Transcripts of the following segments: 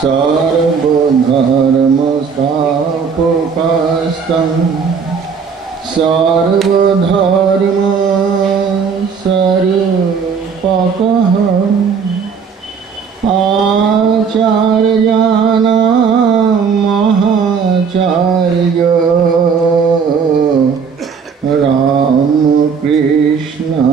सर्वधर्मस्थापकस्तम् सर्वधर्म स्वरूपकः आचार्याणां महाचार्य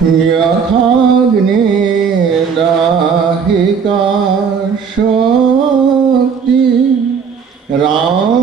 যথাগ্নে দাহিকা শক্তি রাম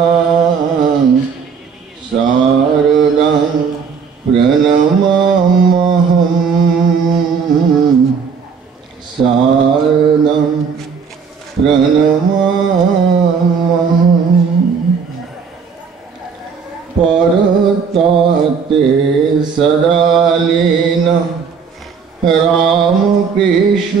राम कृष्ण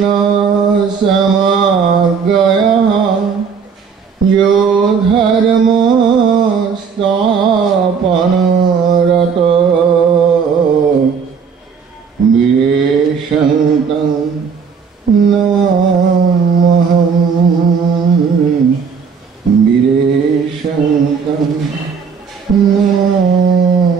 समा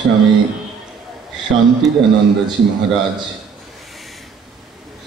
গোস্বামী শান্তিদানন্দজি মহারাজ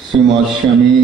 শ্রী মৎস্বামী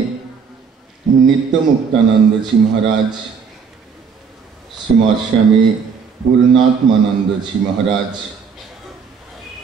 নিত্যমুক্তানন্দজি মহারাজ শ্রী মৎস্বামী পূর্ণাত্মানন্দজি মহারাজ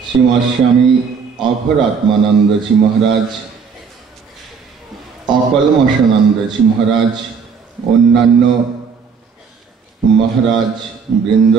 শ্রী মৎস্বামী অপরাত্মানন্দজি মহারাজ, অকলমশানন্দজি মহারাজ, অন্যান্য মহারাজ বৃন্দ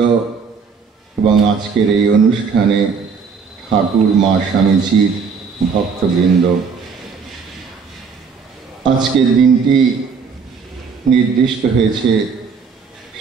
এবং আজকের এই অনুষ্ঠানে ঠাকুর মা স্বামীজির ভক্তবৃন্দ। আজকের দিনটি নির্দিষ্ট হয়েছে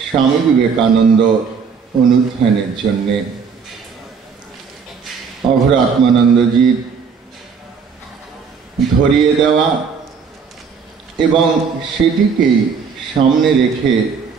স্বামী বিবেকানন্দ অনুধ্যানের জন্যে। অভর আত্মানন্দজির ধরিয়ে দেওয়া এবং সেটিকেই সামনে রেখে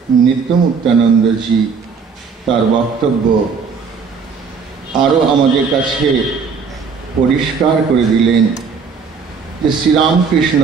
নিত্যমুক্তানন্দজি তার বক্তব্য আরও আমাদের কাছে পরিষ্কার করে দিলেন যে শ্রীরামকৃষ্ণ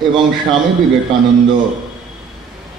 এবং স্বামী বিবেকানন্দ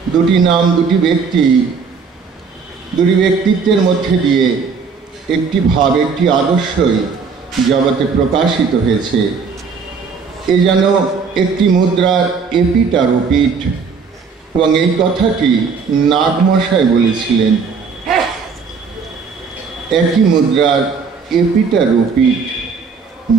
দুটি নাম, দুটি ব্যক্তি, দুটি ব্যক্তিত্বের মধ্যে দিয়ে একটি ভাব, একটি আদর্শই জগতে প্রকাশিত হয়েছে। এ যেন একটি মুদ্রার এপিট আর এবং এই কথাটি নাগমশাই বলেছিলেন। একই মুদ্রার এপিট আর ওপিট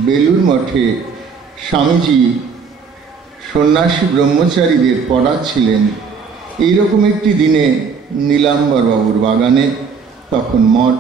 বেলুর মঠে স্বামীজি সন্ন্যাসী ব্রহ্মচারীদের পড়াচ্ছিলেন। এইরকম একটি দিনে নীলাম্বর বাবুর বাগানে তখন মঠ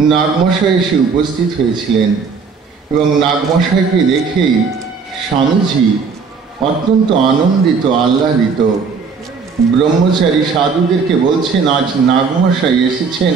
নাগমশাই এসে উপস্থিত হয়েছিলেন এবং নাগমশাইকে দেখেই স্বামীজি অত্যন্ত আনন্দিত, আহ্লাদিত ব্রহ্মচারী সাধুদেরকে বলছেন, আজ নাগমশাই এসেছেন।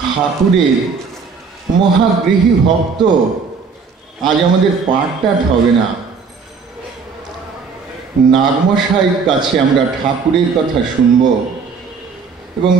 ঠাকুরের মহাগৃহী ভক্ত, আজ আমাদের পাঠটাট হবে না। নাগমশাইয়ের কাছে আমরা ঠাকুরের কথা শুনব এবং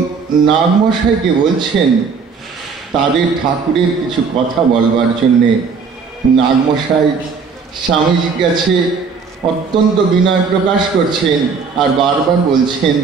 নাগমশাইকে বলছেন, তাদের ঠাকুরের কিছু কথা বলবার জন্যে। নাগমশাই স্বামীজির কাছে অত্যন্ত বিনয় প্রকাশ করছেন আর বারবার বলছেন,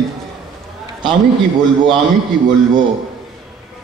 আমি কি বলব, আমি কি বলব?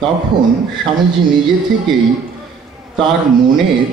তখন স্বামীজি নিজে থেকেই তার মনের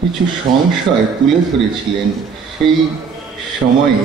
কিছু সংশয় তুলে ধরেছিলেন। সেই সময়ে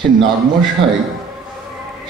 যে নাগমশাই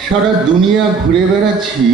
সারা দুনিয়া ঘুরে বেড়াচ্ছি,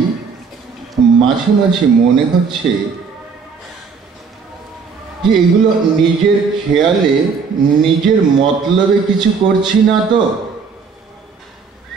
মাঝে মাঝে মনে হচ্ছে যে এগুলো নিজের খেয়ালে, নিজের মতলবে কিছু করছি না তো?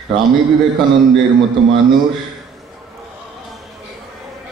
স্বামী বিবেকানন্দের মতো মানুষ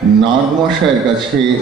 নাগমশাইয়ের কাছে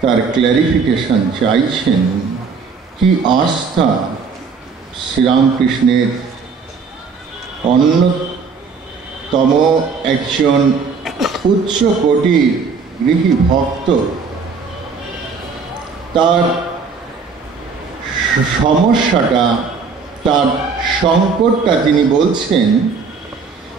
তার ক্ল্যারিফিকেশন চাইছেন কি আস্থা শ্রীরামকৃষ্ণের অন্যতম একজন উচ্চ কোটির গৃহী ভক্ত? তার সমস্যাটা, তার সংকটটা তিনি বলছেন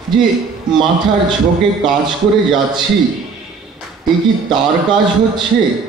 যে, মাথার ঝোঁকে কাজ করে যাচ্ছি। এ কি তার কাজ হচ্ছে?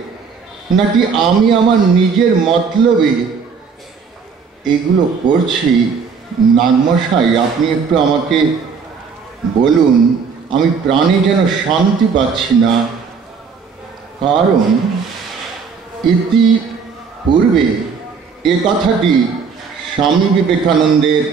নাকি আমি আমার নিজের মতলবে এগুলো করছি? নাগমশাই, আপনি একটু আমাকে বলুন, আমি প্রাণে যেন শান্তি পাচ্ছি না। কারণ ইতি পূর্বে এ কথাটি স্বামী বিবেকানন্দের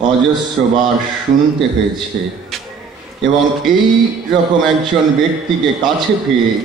অজস্রবার শুনতে হয়েছে। এবং এই রকম একজন ব্যক্তিকে কাছে পেয়ে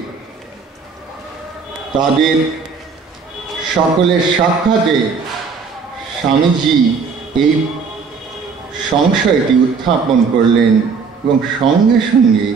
তাদের সকলের সাক্ষাতে স্বামীজি এই সংশয়টি উত্থাপন করলেন এবং সঙ্গে সঙ্গে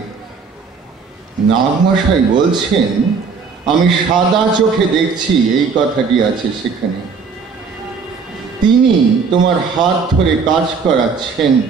নাগমশাই বলছেন, আমি সাদা চোখে দেখছি, এই কথাটি আছে সেখানে। তিনি তোমার হাত ধরে কাজ করাচ্ছেন।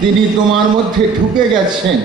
তিনি তোমার মধ্যে ঢুকে গেছেন।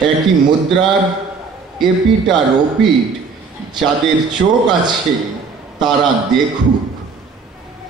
একই মুদ্রার এপিট আর ওপিট যাদের চোখ আছে, তারা দেখুক।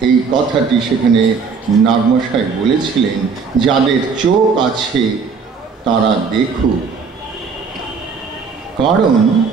এই কথাটি সেখানে নাগমশাই বলেছিলেন, যাদের চোখ আছে, তারা দেখুক। কারণ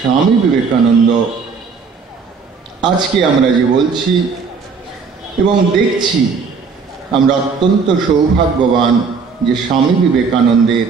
স্বামী বিবেকানন্দ, আজকে আমরা যে বলছি এবং দেখছি আমরা অত্যন্ত সৌভাগ্যবান যে স্বামী বিবেকানন্দের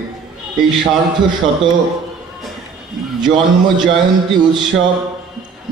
এই সার্ধ শত জন্ম জয়ন্তী উৎসব,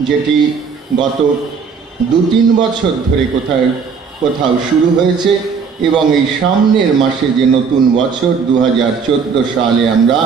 যেটি গত দু তিন বছর ধরে কোথায়, কোথাও শুরু হয়েছে এবং এই সামনের মাসে যে নতুন বছর দু হাজার চোদ্দ সালে আমরা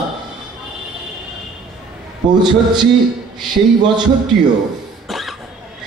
পৌঁছচ্ছি, সেই বছরটিও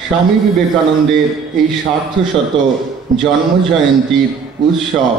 স্বামী বিবেকানন্দের এই সার্ধশত জন্মজয়ন্তীর উৎসব।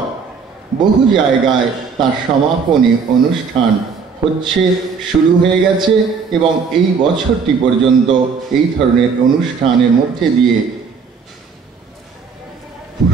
বহু জায়গায় তার সমাপনী অনুষ্ঠান হচ্ছে, শুরু হয়ে গেছে এবং এই বছরটি পর্যন্ত এই ধরনের অনুষ্ঠানের মধ্যে দিয়ে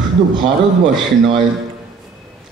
শুধু ভারতবর্ষে নয়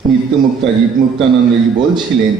নিত্যমুক্তাজি মুক্তানন্দজি বলছিলেন,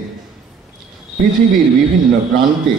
পৃথিবীর বিভিন্ন প্রান্তে,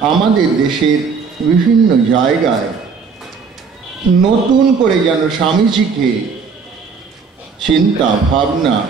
আমাদের দেশের বিভিন্ন জায়গায় নতুন করে যেন স্বামীজিকে চিন্তা, ভাবনা,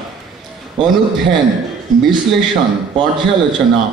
অনুধ্যান, বিশ্লেষণ, পর্যালোচনা।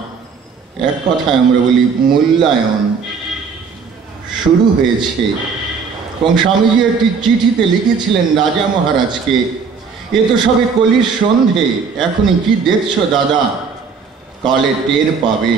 এক কথায় আমরা বলি মূল্যায়ন। শুরু হয়েছে। এবং স্বামীজি একটি চিঠিতে লিখেছিলেন, রাজা মহারাজকে, এ তো সবে কলির সন্ধে, এখনই কি দেখছ দাদা? কালে টের পাবে।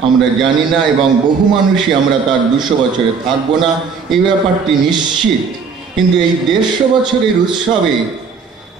আমরা জানি না এবং বহু মানুষই আমরা তার দুশো বছরে থাকব না। এই ব্যাপারটি নিশ্চিত। কিন্তু এই দেড়শো বছরের উৎসবে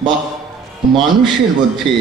বা মানুষের মধ্যে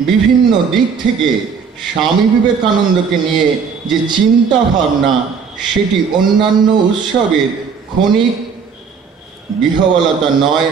বিভিন্ন দিক থেকে স্বামী বিবেকানন্দকে নিয়ে যে চিন্তা ভাবনা সেটি অন্যান্য উৎসবের ক্ষণিক বিহবলতা নয়,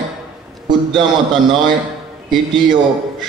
উদ্দামতা নয়, এটিও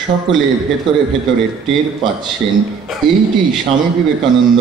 সকলে ভেতরে ভেতরে টের পাচ্ছেন। এইটি স্বামী বিবেকানন্দ।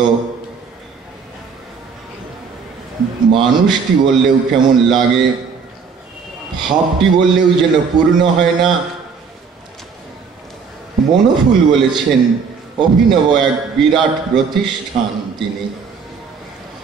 মানুষটি বললেও কেমন লাগে? ভাবটি বললেও যেন পূর্ণ হয় না। বনফুল বলেছেন অভিনব এক বিরাট প্রতিষ্ঠান তিনি।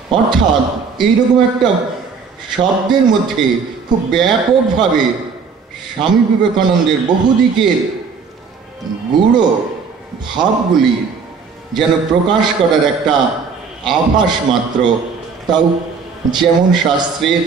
অর্থাৎ এইরকম একটা শব্দের মধ্যে খুব ব্যাপকভাবে স্বামী বিবেকানন্দের বহুদিকের গূঢ় ভাবগুলি যেন প্রকাশ করার একটা আভাস মাত্র। তাও যেমন শাস্ত্রের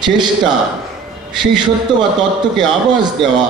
চেষ্টা, সেই সত্য বা তত্ত্বকে আভাস দেওয়া।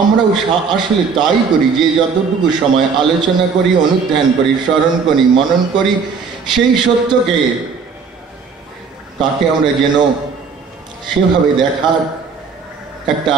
আমরাও আসলে তাই করি, যে যতটুকু সময় আলোচনা করি, অনুধ্যান করি, স্মরণ করি, মনন করি, সেই সত্যকে তাকে আমরা যেন সেভাবে দেখার একটা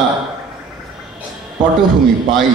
পটভূমি পাই।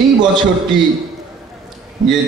এই বছরটি যে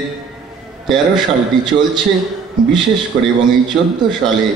তেরো সালটি চলছে, বিশেষ করে এবং এই চোদ্দ সালে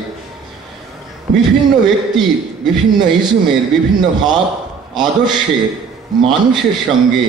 বিভিন্ন ব্যক্তির বিভিন্ন ইজুমের, বিভিন্ন ভাব আদর্শের মানুষের সঙ্গে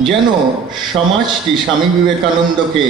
যেন সমাজটি স্বামী বিবেকানন্দকে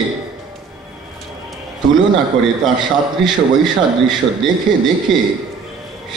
তুলনা করে, তার সাদৃশ্য, বৈসাদৃশ্য দেখে দেখে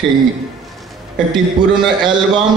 সেই একটি পুরনো অ্যালবাম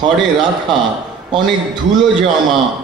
ঘরে রাখা অনেক ধুলো জমা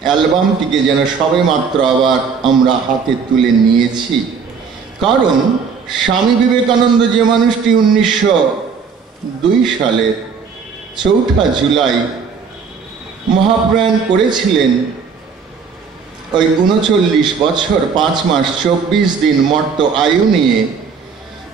অ্যালবামটিকে যেন সবে মাত্র আবার আমরা হাতে তুলে নিয়েছি। কারণ স্বামী বিবেকানন্দ যে মানুষটি উনিশশো দুই সালে চৌঠা জুলাই মহাপ্রয়াণ করেছিলেন, ওই উনচল্লিশ বছর, পাঁচ মাস, চব্বিশ দিন মর্ত আয়ু নিয়ে,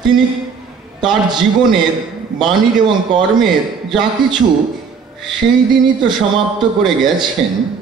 তিনি তার জীবনের বাণীর এবং কর্মের যা কিছু সেই দিনই তো সমাপ্ত করে গেছেন।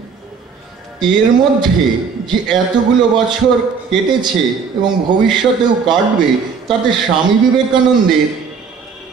এর মধ্যে যে এতগুলো বছর কেটেছে এবং ভবিষ্যতেও কাটবে, তাতে স্বামী বিবেকানন্দের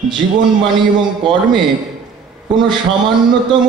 জীবনবাণী এবং কর্মে কোনো সামান্যতম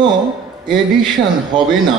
এডিশন হবে না।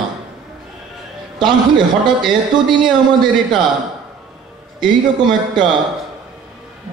তাহলে হঠাৎ এতদিনে আমাদের এটা এইরকম একটা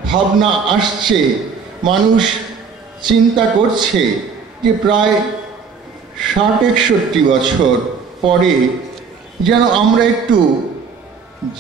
ভাবনা আসছে, মানুষ চিন্তা করছে যে প্রায় ষাট একষট্টি বছর পরে যেন আমরা একটু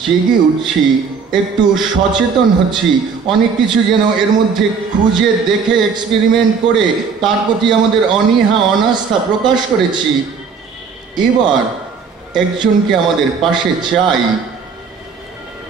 জেগে উঠছি, একটু সচেতন হচ্ছি, অনেক কিছু যেন এর মধ্যে খুঁজে দেখে এক্সপেরিমেন্ট করে, তার প্রতি আমাদের অনীহা, অনাস্থা প্রকাশ করেছি। এবার একজনকে আমাদের পাশে চাই।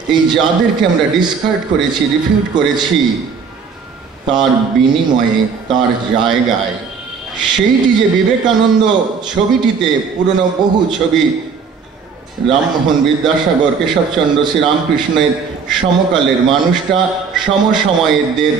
এই যাদেরকে আমরা ডিসকার্ড করেছি রিফিউট করেছি, তার বিনিময়ে, তার জায়গায়। সেইটি যে বিবেকানন্দ ছবিটিতে, পুরনো বহু ছবি রামমোহন বিদ্যাসাগর, কেশবচন্দ্র শ্রীরামকৃষ্ণের সমকালের মানুষটা সমসময়েরদের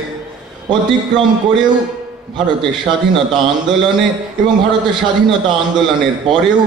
অতিক্রম করেও ভারতের স্বাধীনতা আন্দোলনে এবং ভারতের স্বাধীনতা আন্দোলনের পরেও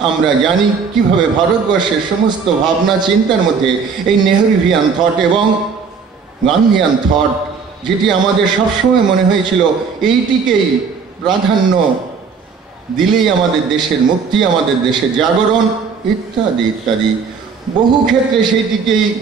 আমরা জানি কীভাবে ভারতবর্ষের সমস্ত ভাবনা চিন্তার মধ্যে এই নেহরুভিয়ান থট এবং গান্ধিয়ান থট যেটি আমাদের সবসময় মনে হয়েছিল, এইটিকেই প্রাধান্য দিলেই আমাদের দেশের মুক্তি, আমাদের দেশের জাগরণ। ইত্যাদি ইত্যাদি। বহু ক্ষেত্রে সেইটিকেই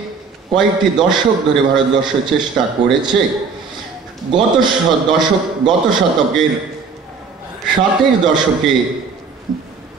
কয়েকটি দশক ধরে ভারতবর্ষ চেষ্টা করেছে। গত দশক, গত শতকের ষাটের দশকে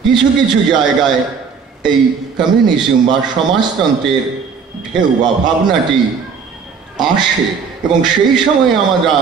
কিছু কিছু জায়গায় এই কমিউনিজম বা সমাজতন্ত্রের ঢেউ বা ভাবনাটি আসে এবং সেই সময়ে আমরা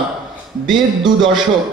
দেড় দু দশক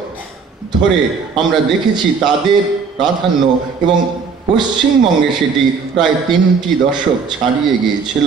ধরে আমরা দেখেছি তাদের প্রাধান্য এবং পশ্চিমবঙ্গে সেটি প্রায় তিনটি দশক ছাড়িয়ে গিয়েছিল।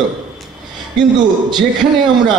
কিন্তু যেখানে আমরা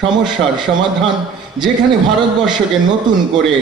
সমস্যার সমাধান, যেখানে ভারতবর্ষকে নতুন করে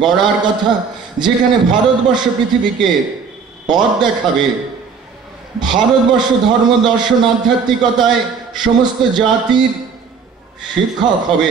গড়ার কথা, যেখানে ভারতবর্ষ পৃথিবীকে পথ দেখাবে, ভারতবর্ষ ধর্ম, দর্শন, আধ্যাত্মিকতায় সমস্ত জাতির শিক্ষক হবে।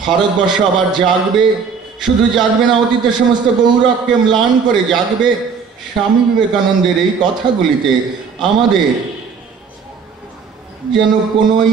ভারতবর্ষ আবার জাগবে, শুধু জাগবে না, অতীতের সমস্ত গৌরবকে ম্লান করে জাগবে। স্বামী বিবেকানন্দের এই কথাগুলিতে আমাদের যেন কোনোই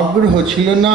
আগ্রহ ছিল না,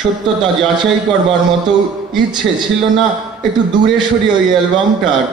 সত্যতা যাচাই করবার মতো ইচ্ছে ছিল না। একটু দূরে সরিয়ে ওই অ্যালবামটার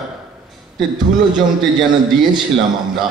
ধুলো জমতে যেন দিয়েছিলাম আমরা।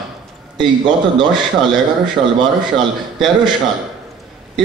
এই গত দশ সাল, এগারো সাল, বারো সাল ১৩ সাল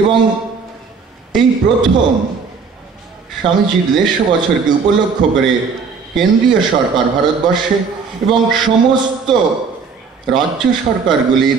এবং এই প্রথম স্বামীজির দেড়শো বছরকে উপলক্ষ করে কেন্দ্রীয় সরকার ভারতবর্ষে এবং সমস্ত রাজ্য সরকারগুলির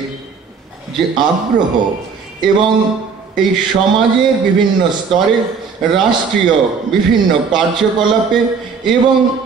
যে আগ্রহ এবং এই সমাজের বিভিন্ন স্তরে রাষ্ট্রীয় বিভিন্ন কার্যকলাপে এবং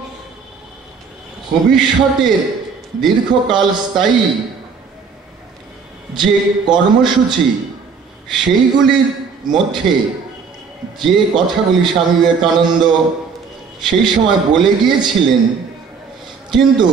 ভবিষ্যতের দীর্ঘকাল স্থায়ী যে কর্মসূচি, সেইগুলির মধ্যে যে কথাগুলি স্বামী বিবেকানন্দ সেই সময় বলে গিয়েছিলেন কিন্তু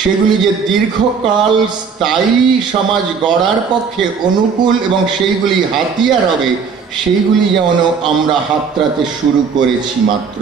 সেগুলি যে দীর্ঘকাল স্থায়ী সমাজ গড়ার পক্ষে অনুকূল এবং সেইগুলি হাতিয়ার হবে, সেইগুলি যেমন আমরা হাতরাতে শুরু করেছি মাত্র।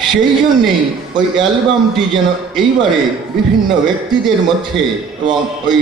সেই জন্যেই ওই অ্যালবামটি যেন এইবারে বিভিন্ন ব্যক্তিদের মধ্যে এবং ওই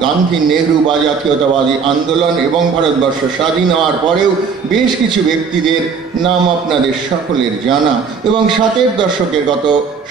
গান্ধী নেহরু বা জাতীয়তাবাদী আন্দোলন এবং ভারতবর্ষ স্বাধীন হওয়ার পরেও বেশ কিছু ব্যক্তিদের নাম আপনাদের সকলের জানা এবং সাতের দশকের গত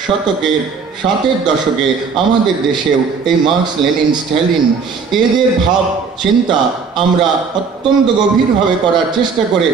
শতকের সাতের দশকে আমাদের দেশেও এই মার্কস, লেনিন, স্ট্যালিন এদের ভাব, চিন্তা আমরা অত্যন্ত গভীরভাবে করার চেষ্টা করে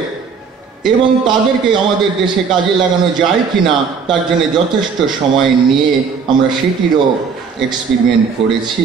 এবং তাদেরকে আমাদের দেশে কাজে লাগানো যায় কি না তার জন্য যথেষ্ট সময় নিয়ে আমরা সেটিরও এক্সপেরিমেন্ট করেছি।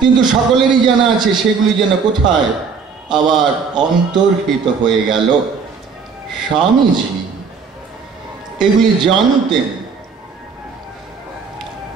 কিন্তু সকলেরই জানা আছে সেগুলি যেন কোথায়। আবার অন্তর্হিত হয়ে গেল। স্বামীজি, এগুলি জানতেন।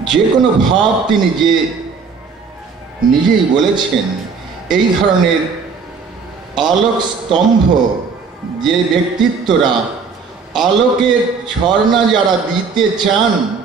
যে কোনো ভাব তিনি যে নিজেই বলেছেন, এই ধরনের আলোক স্তম্ভ যে ব্যক্তিত্বরা আলোকের ঝর্ণা যারা দিতে চান,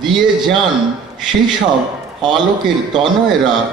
দিয়ে যান, সেই সব আলোকের তনয়েরা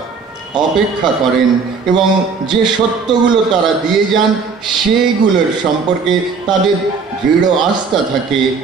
অপেক্ষা করেন এবং যে সত্যগুলো তারা দিয়ে যান, সেইগুলোর সম্পর্কে তাদের দৃঢ় আস্থা থাকে।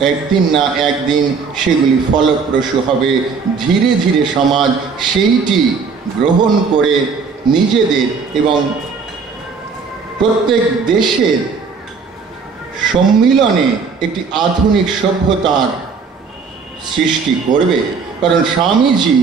একদিন না একদিন সেগুলি ফলপ্রসূ হবে। ধীরে ধীরে সমাজ সেইটি গ্রহণ করে নিজেদের এবং প্রত্যেক দেশের সম্মিলনে একটি আধুনিক সভ্যতার সৃষ্টি করবে। কারণ স্বামীজি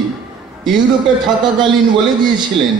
ইউরোপে থাকাকালীন বলে দিয়েছিলেন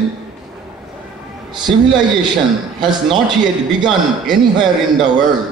civilization has not yet begun anywhere in the world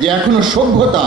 যে এখনও সভ্যতা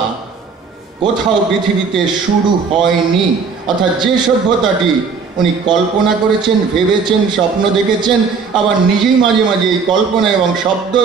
কোথাও পৃথিবীতে শুরু হয়নি। অর্থাৎ যে সভ্যতাটি উনি কল্পনা করেছেন, ভেবেছেন, স্বপ্ন দেখেছেন, আবার নিজেই মাঝে মাঝে এই কল্পনা এবং শব্দ,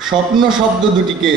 স্বপ্ন শব্দ দুটিকে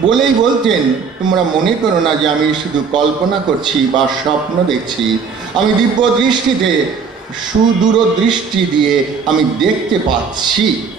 বলেই বলতেন, তোমরা মনে করো না যে আমি শুধু কল্পনা করছি বা স্বপ্ন দেখছি। আমি দিব্য দৃষ্টিতে, সুদূরদৃষ্টি দিয়ে আমি দেখতে পাচ্ছি।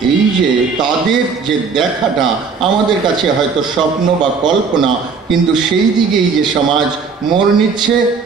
এই যে তাদের যে দেখাটা, আমাদের কাছে হয়তো স্বপ্ন বা কল্পনা, কিন্তু সেই দিকেই যে সমাজ মোড় নিচ্ছে,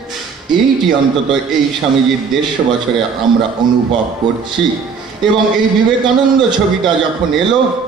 এইটি অন্তত এই স্বামীজির দেড়শো বছরে আমরা অনুভব করছি। এবং এই বিবেকানন্দ ছবিটা যখন এলো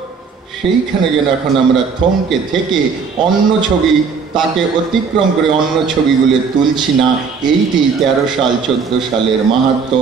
সেইখানে যেন এখন আমরা থমকে থেকে অন্য ছবি, তাকে অতিক্রম করে অন্য ছবিগুলো তুলছি না, এইটি তেরো সাল, চোদ্দ সালের মাহাত্ম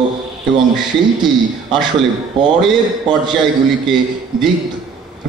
এবং সেইটি আসলে পরের পর্যায়গুলিকে দিক,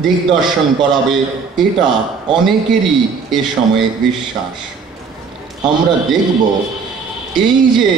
দিগদর্শন করাবে, এটা অনেকেরই এ সময়ে বিশ্বাস। আমরা দেখব, এই যে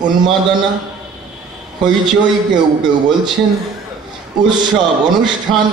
উন্মাদনা, হইচই কেউ কেউ বলছেন, উৎসব, অনুষ্ঠান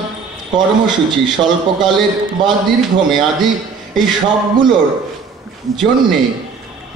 কর্মসূচি স্বল্পকালের বা দীর্ঘমেয়াদি, এই সবগুলোর জন্যে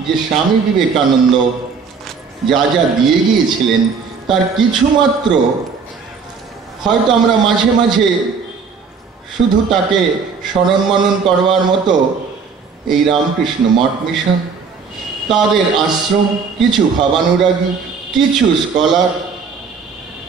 যে স্বামী বিবেকানন্দ যা যা দিয়ে গিয়েছিলেন, তার কিছুমাত্র হয়তো আমরা মাঝে মাঝে শুধু তাকে স্মরণ মনন করবার মতো এই রামকৃষ্ণ মঠ মিশন, তাদের আশ্রম, কিছু ভাবানুরাগী, কিছু স্কলার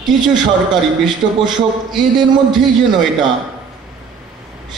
কিছু সরকারি পৃষ্ঠপোষক এদের মধ্যেই যেন এটা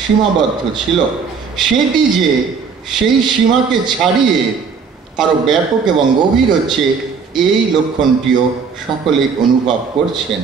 সীমাবদ্ধ ছিল। সেটি যে সেই সীমাকে ছাড়িয়ে আরও ব্যাপক এবং গভীর হচ্ছে এই লক্ষণটিও সকলেই অনুভব করছেন।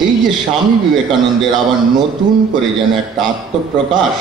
এই যে স্বামী বিবেকানন্দের আবার নতুন করে যেন একটা আত্মপ্রকাশ,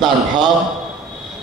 তার ভাব,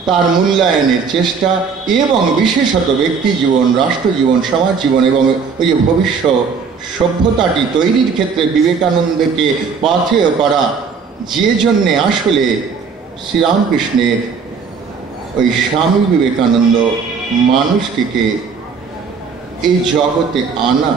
তার মূল্যায়নের চেষ্টা এবং বিশেষত ব্যক্তি জীবন রাষ্ট্র জীবন সমাজ জীবন এবং ওই যে ভবিষ্যৎ সভ্যতাটি তৈরির ক্ষেত্রে বিবেকানন্দকে পাথেয় করা। যে জন্যে আসলে শ্রীরামকৃষ্ণের ওই স্বামী বিবেকানন্দ মানুষটিকে এই জগতে আনা,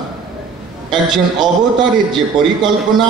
একজন অবতারের যে পরিকল্পনা,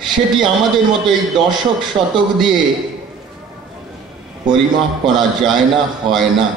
সেটি আমাদের মতো এই দশক শতক দিয়ে পরিমাপ করা যায় না, হয় না।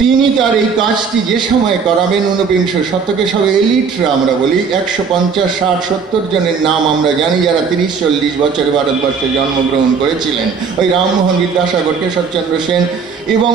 তিনি তার এই কাজটি যে সময় করাবেন ঊনবিংশ শতকে, সব এলিটরা আমরা বলি, একশো পঞ্চাশ, ষাট, সত্তর জনের নাম আমরা জানি, যারা তিরিশ, চল্লিশ বছরে ভারতবর্ষে জন্মগ্রহণ করেছিলেন। ওই রামমোহন বিদ্যাসাগর কেশবচন্দ্র সেন এবং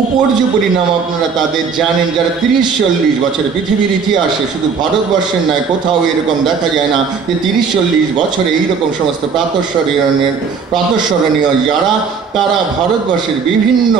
উপর্যুপরি নাম আপনারা তাদের জানেন, যারা তিরিশ, চল্লিশ বছরে পৃথিবীর ইতিহাসে শুধু ভারতবর্ষের নয় কোথাও এরকম দেখা যায় না যে তিরিশ, চল্লিশ বছরে এইরকম সমস্ত প্রাতঃস্মরণীয় প্রাতঃস্মরণীয় যারা, তারা ভারতবর্ষের বিভিন্ন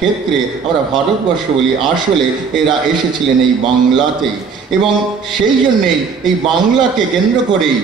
ক্ষেত্রে আমরা ভারতবর্ষ বলি আসলে এরা এসেছিলেন এই বাংলাতেই। এবং সেই জন্যেই এই বাংলাকে কেন্দ্র করেই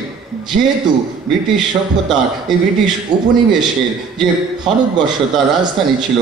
যেহেতু ব্রিটিশ সভ্যতার, এই ব্রিটিশ উপনিবেশের যে ভারতবর্ষ, তার রাজধানী ছিল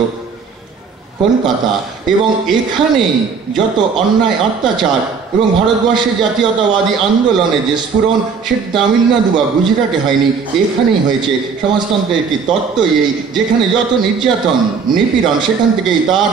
কলকাতা এবং এখানেই যত অন্যায়, অত্যাচার এবং ভারতবর্ষের জাতীয়তাবাদী আন্দোলনের যে স্ফুরণ, সেটা তামিলনাড়ু বা গুজরাটে হয়নি, এখানেই হয়েছে। সমাজতন্ত্রের একটি তত্ত্বই এই, যেখানে যত নির্যাতন, নিপীড়ন, সেখান থেকেই তার,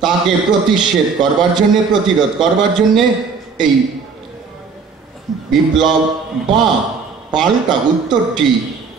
তাকে প্রতিষেধ করবার জন্যে, প্রতিরোধ করবার জন্যে এই বিপ্লব বা পাল্টা উত্তরটি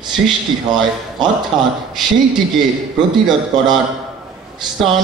সৃষ্টি হয়। অর্থাৎ সেইটিকে প্রতিরোধ করার স্থান,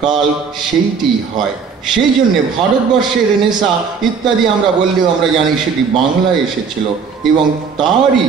কাল সেইটি হয়। সেই জন্যে ভারতবর্ষে রেনেসা ইত্যাদি আমরা বললেও আমরা জানি সেটি বাংলায় এসেছিল এবং তারই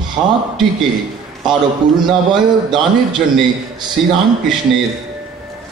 ভাবটিকে আরও পূর্ণাবয় দানের জন্যে শ্রীরামকৃষ্ণের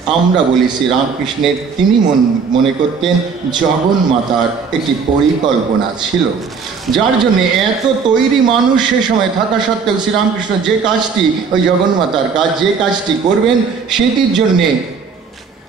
আমরা বলি শ্রীরামকৃষ্ণের। তিনি মন মনে করতেন জগন মাতার একটি পরিকল্পনা ছিল। যার জন্যে এত তৈরি মানুষ সে সময় থাকা সত্ত্বেও শ্রীরামকৃষ্ণ যে কাজটি, ওই জগন্মাতার কাজ, যে কাজটি করবেন, সেটির জন্যে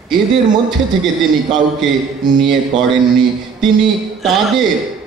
এদের মধ্যে থেকে তিনি কাউকে নিয়ে করেননি। তিনি তাদের,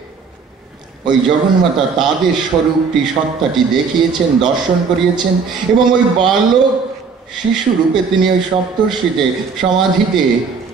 ওই জগন্মাতা তাদের স্বরূপটি, সত্তাটি দেখিয়েছেন, দর্শন করিয়েছেন এবং ওই বালক শিশু রূপে তিনি ওই সপ্তর্ষিতে সমাধিতে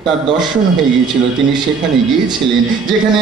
তার দর্শন হয়ে গিয়েছিল। তিনি সেখানে গিয়েছিলেন, যেখানে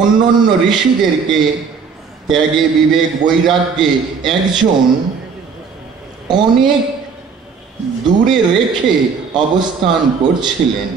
অন্য অন্য ঋষিদেরকে ত্যাগে, বিবেক, বৈরাগ্যে একজন অনেক দূরে রেখে অবস্থান করছিলেন।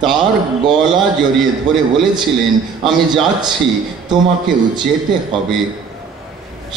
তার গলা জড়িয়ে ধরে বলেছিলেন, আমি যাচ্ছি, তোমাকেও যেতে হবে।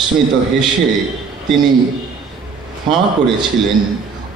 স্মিত হেসে তিনি হাঁ করেছিলেন।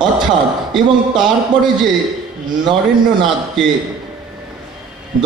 অর্থাৎ, এবং তারপরে যে নরেন্দ্রনাথকে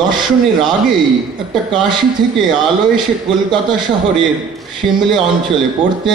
দর্শনের আগেই একটা কাশি থেকে আলো এসে কলকাতা শহরের সিমলে অঞ্চলে পড়তে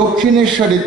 দক্ষিণেশ্বরে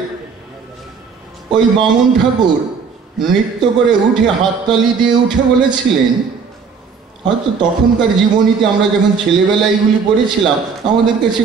ওই বামুন ঠাকুর নৃত্য করে উঠে হাততালি দিয়ে উঠে বলেছিলেন, হয়তো তখনকার জীবনীতে আমরা যখন ছেলেবেলায় এগুলি পড়েছিলাম, আমাদের কাছে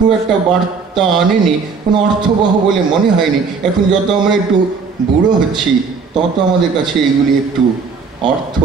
খুব একটা বার্তা আনেনি, কোনো অর্থবহ বলে মনে হয়নি। এখন যত আমরা একটু বুড়ো হচ্ছি, তত আমাদের কাছে এগুলি একটু অর্থ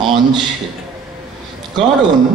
আনছে। কারণ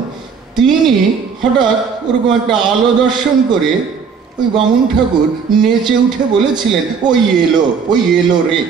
তিনি হঠাৎ ওরকম একটা আলো দর্শন করে ওই বামুন ঠাকুর নেচে উঠে বলেছিলেন, ওই এলো ওই এলো রে।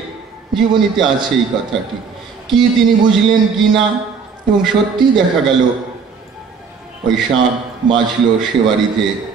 জীবনীতে আছে এই কথাটি। কি তিনি বুঝলেন কি না? এবং সত্যি দেখা গেল, ওই সাপ বাঁচল সে বাড়িতে।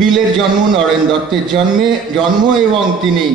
বিলের জন্ম, নরেন দত্তের জন্মে, জন্ম এবং তিনি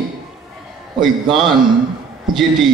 ওই গান যেটি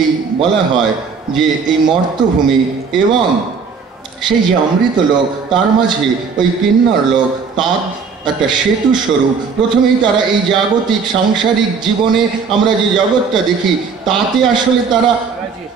এই বলা হয় যে এই মর্তভূমি এবং সেই যে অমৃত লোক, তার মাঝে ওই কিন্নর লোক, তার একটা সেতু স্বরূপ। প্রথমেই তারা এই জাগতিক, সাংসারিক জীবনে আমরা যে জগৎটা দেখি, তাতে আসলে তারা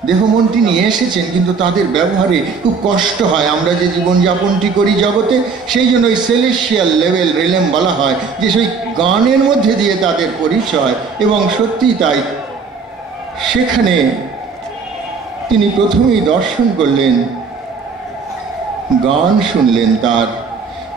দেহমনটি নিয়ে এসেছেন, কিন্তু তাদের ব্যবহারে খুব কষ্ট হয়। আমরা যে জীবনযাপনটি করি জগতে, সেই জন্য ওই সেলেশিয়াল লেভেল রেলেম বলা হয়, যে সেই গানের মধ্যে দিয়ে তাদের পরিচয়। এবং সত্যি তাই। সেখানে তিনি প্রথমেই দর্শন করলেন, গান শুনলেন তার।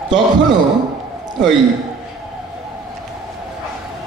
তখনও ওই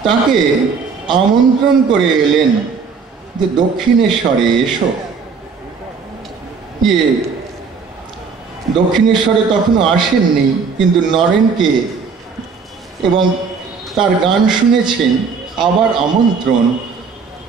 তাকে আমন্ত্রণ করে এলেন। যে দক্ষিণেশ্বরে এসো। ইয়ে দক্ষিণেশ্বরে তখনও আসেননি, কিন্তু নরেনকে এবং তার গান শুনেছেন, আবার আমন্ত্রণ।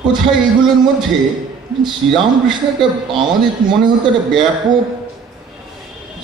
কোথায় এগুলোর মধ্যে? শ্রীরামকৃষ্ণ একটা আমাদের মনে হতো একটা ব্যাপক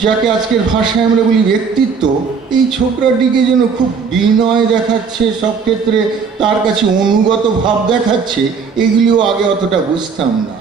যাকে আজকের ভাষায় আমরা বলি ব্যক্তিত্ব, এই ছোকরাটিকে যেন খুব বিনয় দেখাচ্ছে, সব ক্ষেত্রে তার কাছে অনুগত ভাব দেখাচ্ছে, এগুলিও আগে অতটা বুঝতাম না।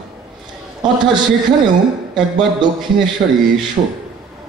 অর্থাৎ সেখানেও একবার দক্ষিণেশ্বরে এসো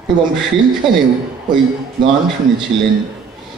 এবং সেইখানেও ওই গান শুনেছিলেন।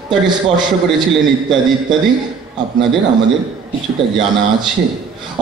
তাকে স্পর্শ করেছিলেন ইত্যাদি ইত্যাদি। আপনাদের, আমাদের কিছুটা জানা আছে।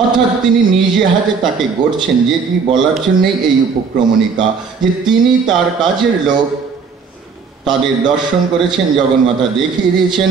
অর্থাৎ তিনি নিজে হাতে তাকে গড়ছেন যেটি বলার জন্যই এই উপক্রমণিকা, যে তিনি তার কাজের লোক, তাদের দর্শন করেছেন, জগন্মাতা দেখিয়ে দিয়েছেন।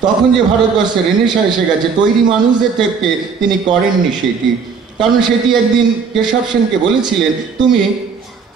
তখন যে ভারতবর্ষে রেনেসা এসে গেছে, তৈরি মানুষদের থেকে তিনি করেননি সেটি। কারণ সেটি একদিন কেশব সেনকে বলেছিলেন, তুমি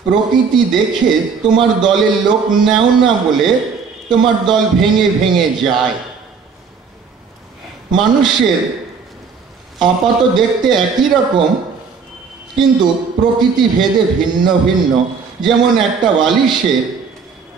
প্রকৃতি দেখে তোমার দলের লোক নেও না বলে তোমার দল ভেঙে ভেঙে যায়। মানুষের আপাত দেখতে একই রকম, কিন্তু প্রকৃতি ভেদে ভিন্ন ভিন্ন। যেমন একটা বালিশে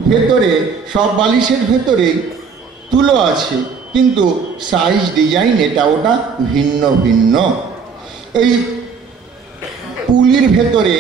ভেতরে, সব বালিশের ভেতরেই তুলো আছে, কিন্তু সাইজ ডিজাইন এটা ওটা ভিন্ন ভিন্ন। এই পুলির ভেতরে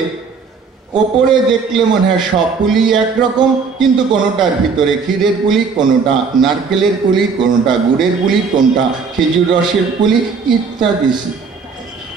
ওপরে দেখলে মনে হয় সব পুলি একরকম, কিন্তু কোনোটার ভিতরে ক্ষীরের পুলি, কোনোটা নারকেলের পুলি, কোনোটা গুড়ের পুলি, কোনটা খেজুর রসের পুলি ইত্যাদি।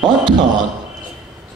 অর্থাৎ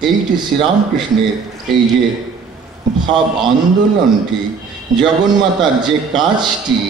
এইটি শ্রীরামকৃষ্ণের এই যে ভাব আন্দোলনটি, জগন্মাতার যে কাজটি,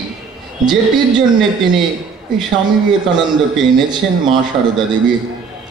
যেটির জন্যে তিনি এই স্বামী বিবেকানন্দকে এনেছেন মা সারদা দেবী।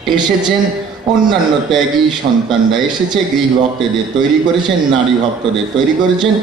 এসেছেন অন্যান্য ত্যাগী সন্তানরা এসেছে, গৃহভক্তদের তৈরি করেছেন, নারী ভক্তদের তৈরি করেছেন।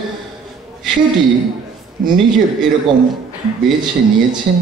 সেটি নিজে এরকম বেছে নিয়েছেন,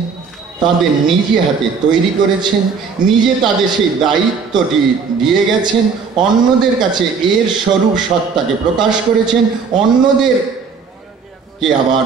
তাদের নিজে হাতে তৈরি করেছেন, নিজে তাদের সেই দায়িত্বটি দিয়ে গেছেন, অন্যদের কাছে এর স্বরূপ সত্তাকে প্রকাশ করেছেন, অন্যদেরকে আবার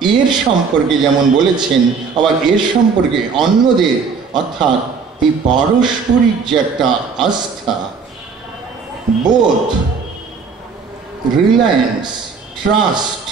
এর সম্পর্কে যেমন বলেছেন, আবার এর সম্পর্কে অন্যদের অর্থাৎ এই পারস্পরিক যে একটা আস্থা বোধ রিলায়েন্স ট্রাস্ট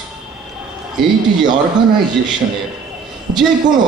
এইটি যে অর্গানাইজেশনের যে কোনো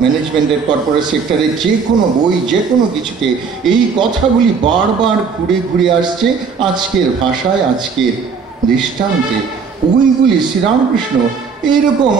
ম্যানেজমেন্টের কর্পোরেট সেক্টরের যে কোনো বই, যে কোনো কিছুতে এই কথাগুলি বারবার ঘুরে ঘুরে আসছে আজকের ভাষায়, আজকের দৃষ্টান্তে। ওইগুলি শ্রীরামকৃষ্ণ এইরকম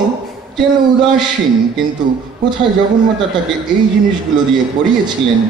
যেন উদাসীন, কিন্তু কোথায় জগন্মাতা তাকে এই জিনিসগুলো দিয়ে পড়িয়েছিলেন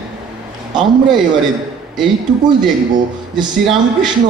আমরা এবারে এইটুকুই দেখব যে শ্রীরামকৃষ্ণ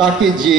তাকে যে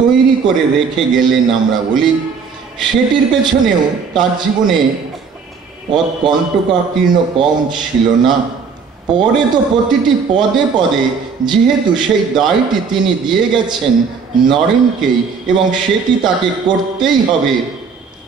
তৈরি করে রেখে গেলেন আমরা বলি, সেটির পেছনেও তার জীবনে পদ কণ্টকাকীর্ণ কম ছিল না। পরে তো প্রতিটি পদে পদে, যেহেতু সেই দায়টি তিনি দিয়ে গেছেন নরেনকেই, এবং সেটি তাকে করতেই হবে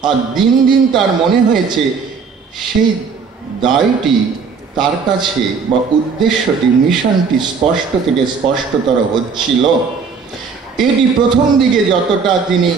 আর দিন দিন তার মনে হয়েছে, সেই দায়টি তার কাছে বা উদ্দেশ্যটি, মিশনটি স্পষ্ট থেকে স্পষ্টতর হচ্ছিল। এটি প্রথম দিকে যতটা তিনি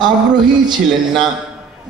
আগ্রহী ছিলেন না,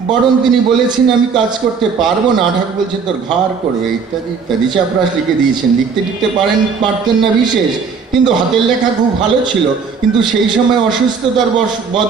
বরং তিনি বলেছেন, আমি কাজ করতে পারব না ঠাকুর বলছে, তোর ঘর করবে, ইত্যাদি ইত্যাদি। চাপরাস লিখে দিয়েছেন, লিখতে লিখতে পারেন, পারতেন না বিশেষ। কিন্তু হাতের লেখা খুব ভালো ছিল, কিন্তু সেই সময় অসুস্থতার বদ-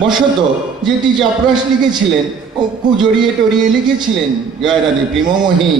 বশত যেটি চাপরাস লিখেছিলেন ও খুব জড়িয়ে টড়িয়ে লিখেছিলেন জয়রাধে প্রেমমোহী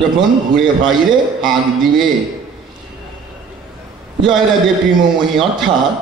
যখন ঘুরে বাইরে হাঁক দিবে। জয়রাধে প্রেমমোহী অর্থাৎ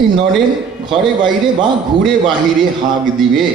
এই নরেন ঘরে বাইরে বা ঘুরে বাহিরে হাঁক দিবে,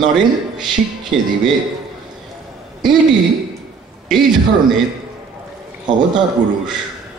নরেন শিক্ষে দিবে। এটি এই ধরনের অবতার পুরুষ,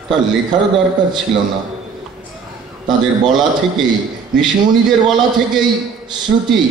তার লেখারও দরকার ছিল না। তাদের বলা থেকেই ঋষিমুনিদের বলা থেকেই শ্রুতি,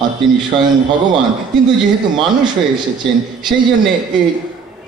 আর তিনি স্বয়ং ভগবান। কিন্তু যেহেতু মানুষ হয়ে এসেছেন, সেই জন্যে এই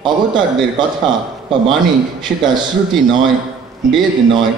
অবতারদের কথা বা বাণী সেটা শ্রুতি নয়, বেদ নয়,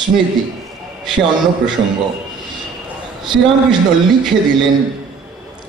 স্মৃতি। সে অন্য প্রসঙ্গ। শ্রীরামকৃষ্ণ লিখে দিলেন,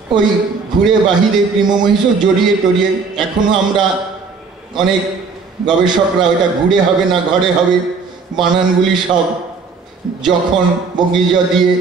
ওই ঘুরে বাহিরে প্রিমমহিষ জড়িয়ে টড়িয়ে, এখনও আমরা অনেক গবেষকরা ওইটা ঘুরে হবে না, ঘরে হবে, বানানগুলি সব যখন বগিজ দিয়ে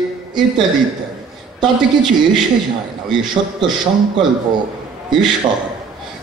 ইত্যাদি ইত্যাদি, তাতে কিছু এসে যায় না, ওই সত্য সংকল্প ঈশ্বর।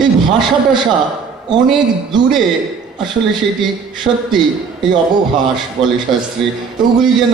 এই ভাষা টাষা অনেক দূরে আসলে সেটি সত্যি, এই অপভাস বলে শাস্ত্রে। ওগুলি যেন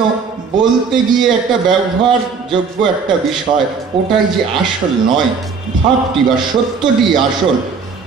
বলতে গিয়ে একটা ব্যবহারযোগ্য একটা বিষয়, ওটাই যে আসল নয়, ভাবটি বা সত্যটি আসল,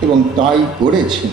এবং তাই করেছেন।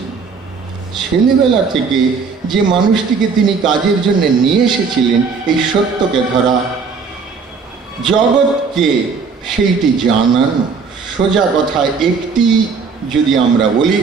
ছেলেবেলা থেকে যে মানুষটিকে তিনি কাজের জন্য নিয়ে এসেছিলেন, এই সত্যকে ধরা। জগৎকে সেইটি জানানো সোজা কথা একটি যদি আমরা বলি,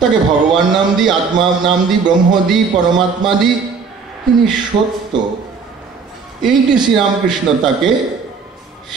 তাকে ভগবান নাম দিই আত্মা নাম দিই ব্রহ্ম দিই পরমাত্মা দিই তিনি সত্য। এইটি শ্রীরামকৃষ্ণ তাকে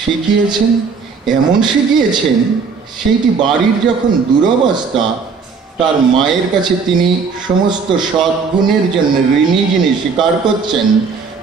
শিখিয়েছেন। এমন শিখিয়েছেন, সেইটি বাড়ির যখন দুরবস্থা তার মায়ের কাছে তিনি সমস্ত সদ্গুণের জন্য ঋণী যিনি স্বীকার করছেন,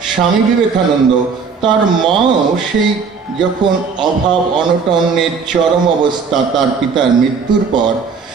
স্বামী বিবেকানন্দ, তার মাও সেই যখন অভাব, অনটনের চরম অবস্থা, তার পিতার মৃত্যুর পর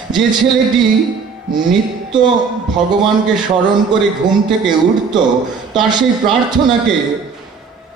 যে ছেলেটি নিত্য ভগবানকে স্মরণ করে ঘুম থেকে উঠত, তার সেই প্রার্থনাকে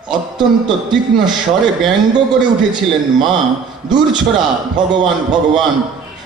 অত্যন্ত তীক্ষ্ণ স্বরে ব্যঙ্গ করে উঠেছিলেন মা, দূর ছড়া, ভগবান ভগবান।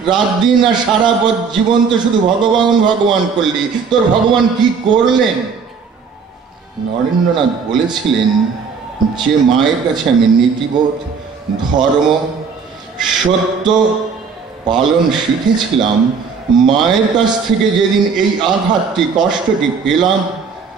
রাত দিন আর সারা পথ জীবন তো শুধু ভগবান ভগবান করলি। তোর ভগবান কি করলেন? নরেন্দ্রনাথ বলেছিলেন, যে মায়ের কাছে আমি নীতিবোধ, ধর্ম, সত্য পালন শিখেছিলাম, মায়ের কাছ থেকে যেদিন এই আঘাতটি, কষ্টটি পেলাম,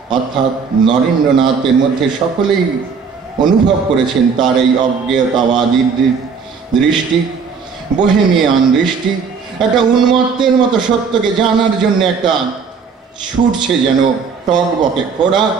অর্থাৎ নরেন্দ্রনাথের মধ্যে সকলেই অনুভব করেছেন তার এই অজ্ঞেয়তাবাদী দৃ- দৃষ্টি। বহেমিয়ান দৃষ্টি, একটা উন্মত্তের মতো সত্যকে জানার জন্য একটা ছুটছে যেন টকবকে খোড়া।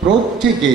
প্রত্যেকে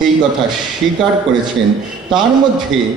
এই কথা স্বীকার করেছেন। তার মধ্যে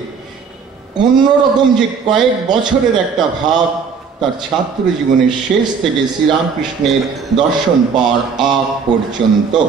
অন্যরকম যে কয়েক বছরের একটা ভাব তার ছাত্র জীবনের শেষ থেকে শ্রীরামকৃষ্ণের দর্শন পাওয়ার আগ পর্যন্ত।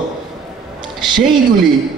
সেইগুলি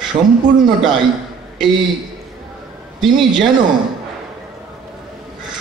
সম্পূর্ণটাই এই তিনি যেন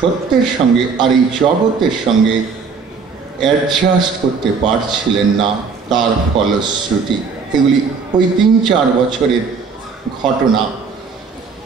সত্যের সঙ্গে আর এই জগতের সঙ্গে অ্যাডজাস্ট করতে পারছিলেন না তার ফলশ্রুতি। এগুলি ওই তিন চার বছরের ঘটনা।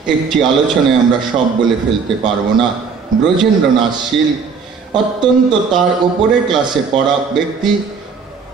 একটি আলোচনায় আমরা সব বলে ফেলতে পারব না। ব্রজেন্দ্রনাথ শীল অত্যন্ত তার ওপরে ক্লাসে পড়া ব্যক্তি।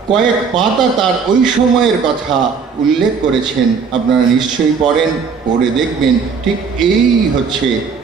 কয়েক পাতা তার ওই সময়ের কথা উল্লেখ করেছেন। আপনারা নিশ্চয়ই পড়েন, পড়ে দেখবেন। ঠিক এই হচ্ছে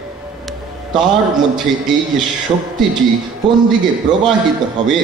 তার মধ্যে এই যে শক্তিটি কোন দিকে প্রবাহিত হবে,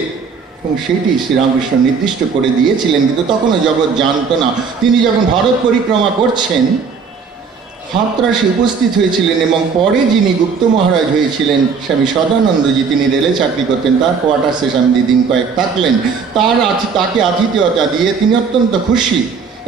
এবং সেটি শ্রীরামকৃষ্ণ নির্দিষ্ট করে দিয়েছিলেন, কিন্তু তখনও জগৎ জানত না। তিনি যখন ভারত পরিক্রমা করছেন, হাতরাসে উপস্থিত হয়েছিলেন এবং পরে যিনি গুপ্ত মহারাজ হয়েছিলেন, স্বামী সদানন্দজি, তিনি রেলে চাকরি করতেন, তার কোয়ার্টার্সে স্বামী দিন কয়েক থাকলেন। তার তাকে আতিথেয়তা দিয়ে তিনি অত্যন্ত খুশি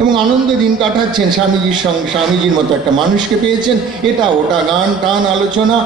এবং আনন্দ দিন কাটাচ্ছেন। স্বামীজির সঙ্গে, স্বামীজির মতো একটা মানুষকে পেয়েছেন। এটা ওটা গান, টান, আলোচনা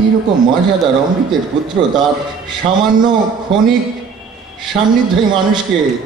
এইরকম মজাদার অমৃতের পুত্র তার সামান্য ক্ষণিক সান্নিধ্যই মানুষকে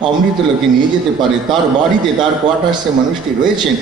অমৃত লোকে নিয়ে যেতে পারে। তার বাড়িতে তার কোয়ার্টার্সে মানুষটি রয়েছেন।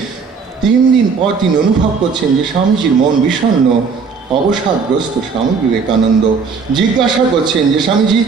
তিন দিন পর তিনি অনুভব করছেন যে স্বামীজির মন বিষণ্ন অবসাদগ্রস্ত স্বামী বিবেকানন্দ। জিজ্ঞাসা করছেন যে, স্বামীজি,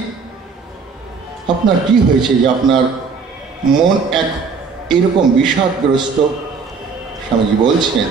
আপনার কি হয়েছে যে আপনার মন এক এরকম বিষাদগ্রস্ত? স্বামীজি বলছেন,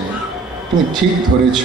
তুমি ঠিক ধরেছ।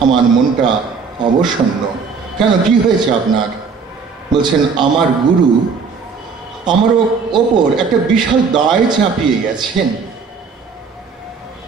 আমার মনটা অবসন্ন। কেন, কি হয়েছে আপনার? বলছেন, আমার গুরু আমার ওপর একটা বিশাল দায় চাপিয়ে গেছেন।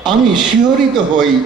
আমি শিহরিত হই।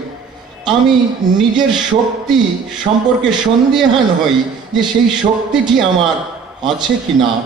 আমি নিজের শক্তি সম্পর্কে সন্দেহান হই যে সেই শক্তিটি আমার আছে কি না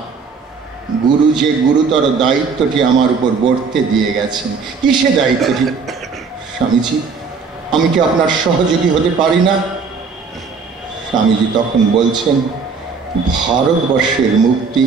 গুরু যে গুরুতর দায়িত্বটি আমার উপর বর্তে দিয়ে গেছেন। কিসে দায়িত্বটি? স্বামীজি আমি কি আপনার সহযোগী হতে পারি না? স্বামীজি তখন বলছেন, ভারতবর্ষের মুক্তি,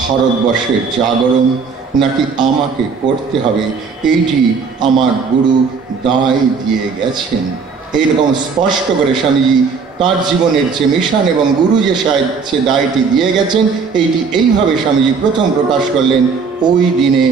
ভারতবর্ষের জাগরণ নাকি আমাকে করতে হবে? এইটি আমার গুরু দায় দিয়ে গেছেন। এইরকম স্পষ্ট করে স্বামীজি তার জীবনের যে মিশন এবং গুরু যে সে দায়টি দিয়ে গেছেন, এইটি এইভাবে স্বামীজি প্রথম প্রকাশ করলেন ওই দিনে।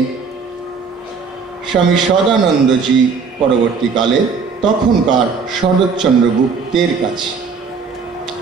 স্বামী সদানন্দজি পরবর্তীকালে তখনকার শরৎচন্দ্র গুপ্তের কাছে।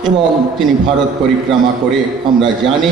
এবং তিনি ভারত পরিক্রমা করে আমরা জানি,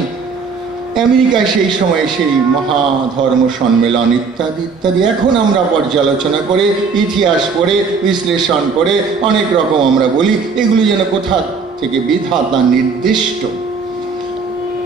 আমেরিকায় সেই সময়ে সেই মহাধর্ম সম্মেলন ইত্যাদি ইত্যাদি। এখন আমরা পর্যালোচনা করে, ইতিহাস পড়ে, বিশ্লেষণ করে, অনেক রকম আমরা বলি, এগুলি যেন কোথা থেকে বিধাতা নির্দিষ্ট।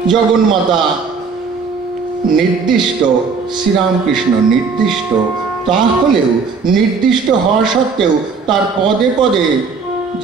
জগন্মাতা নির্দিষ্ট, শ্রীরামকৃষ্ণ নির্দিষ্ট তাহলেও নির্দিষ্ট হওয়া সত্ত্বেও তার পদে পদে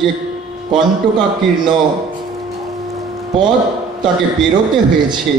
যে কণ্টকাকীর্ণ পদ তাকে পেরোতে হয়েছে,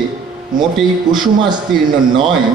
মোটেই কুসুমাস্তীর্ণ নয়।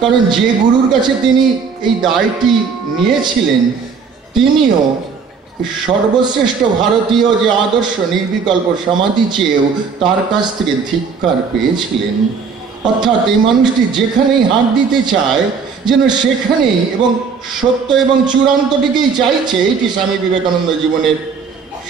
কারণ যে গুরুর কাছে তিনি এই দায়টি নিয়েছিলেন, তিনিও সর্বশ্রেষ্ঠ ভারতীয় যে আদর্শ নির্বিকল্প সমাধি চেয়েও তার কাছ থেকে ধিক্কার পেয়েছিলেন। অর্থাৎ এই মানুষটি যেখানেই হাত দিতে চায় যেন সেখানেই এবং সত্য এবং চূড়ান্তটিকেই চাইছে এটি স্বামী বিবেকানন্দ জীবনের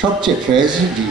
সবচেয়ে ট্র্যাজেডি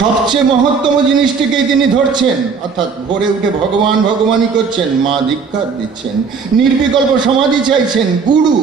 সবচেয়ে মহত্তম জিনিসটিকেই তিনি ধরছেন, অর্থাৎ ভোরে উঠে ভগবান ভগবানই করছেন, মা ধিক্ষার দিচ্ছেন, নির্বিকল্প সমাধি চাইছেন, গুরু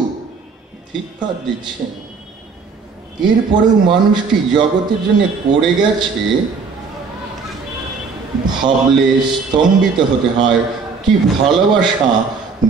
ধিক্ষার দিচ্ছেন। এরপরেও মানুষটি জগতের জন্য পড়ে গেছে, ভাবলে স্তম্ভিত হতে হয়, কি ভালোবাসা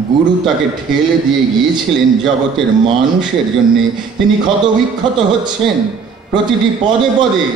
গুরু তাকে ঠেলে দিয়ে গিয়েছিলেন জগতের মানুষের জন্যে। তিনি ক্ষত বিক্ষত হচ্ছেন প্রতিটি পদে পদে।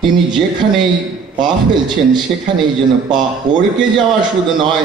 তিনি যেখানেই পা ফেলছেন, সেখানেই যেন পা হড়কে যাওয়া শুধু নয়,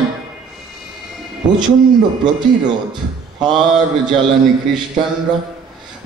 প্রচণ্ড প্রতিরোধ হার জ্বালানি খ্রিস্টানরা,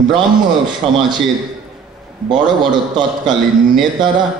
ব্রাহ্ম সমাজের বড় বড় তৎকালীন নেতারা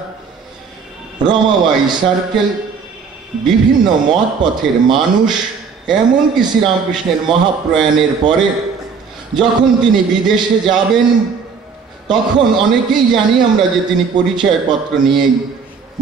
রমাবাই সার্কেল বিভিন্ন মত পথের মানুষ, এমনকি শ্রীরামকৃষ্ণের মহাপ্রয়াণের পরে, যখন তিনি বিদেশে যাবেন, তখন অনেকেই জানি আমরা যে তিনি পরিচয়পত্র নিয়ে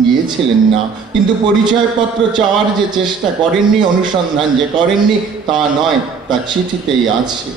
গিয়েছিলেন না। কিন্তু পরিচয়পত্র চাওয়ার যে চেষ্টা করেননি, অনুসন্ধান যে করেননি, তা নয়, তা চিঠিতেই আছে।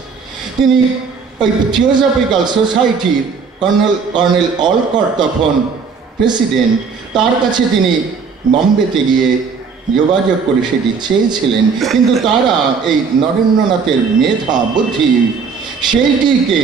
তিনি ওই থিওজফিক্যাল সোসাইটির কর্নেল কর্নেল অলকর তখন প্রেসিডেন্ট, তার কাছে তিনি বম্বেতে গিয়ে যোগাযোগ করে সেটি চেয়েছিলেন। কিন্তু তারা এই নরেন্দ্রনাথের মেধা, বুদ্ধি সেইটিকে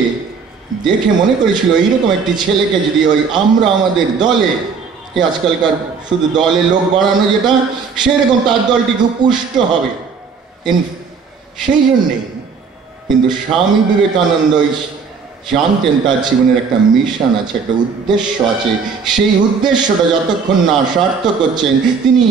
দেখে মনে করেছিল, এইরকম একটি ছেলেকে যদি ওই আমরা আমাদের দলে এই আজকালকার শুধু দলে লোক বাড়ানো যেটা, সেরকম তার দলটি খুব পুষ্ট হবে। সেই জন্যেই কিন্তু স্বামী বিবেকানন্দই জানতেন তার জীবনের একটা মিশন আছে, একটা উদ্দেশ্য আছে। সেই উদ্দেশ্যটা যতক্ষণ না সার্থক করছেন তিনি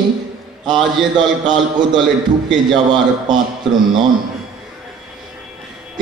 আজ এ দল, কাল ও দলে ঢুকে যাওয়ার পাত্র নন।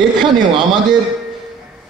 এখানেও আমাদের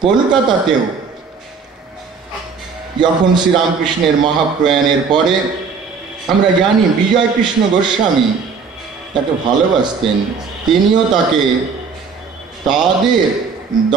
কলকাতাতেও যখন শ্রীরামকৃষ্ণের মহাপ্রয়াণের পরে আমরা জানি বিজয় কৃষ্ণ গোস্বামী তাকে ভালোবাসতেন, তিনিও তাকে তাদের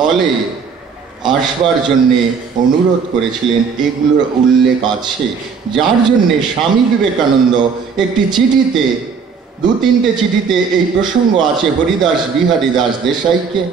দলে আসবার জন্যে অনুরোধ করেছিলেন এগুলোর উল্লেখ আছে। যার জন্যে স্বামী বিবেকানন্দ একটি চিঠিতে দু তিনটে চিঠিতে এই প্রসঙ্গ আছে হরিদাস বিহারী দাস দেশাইকে।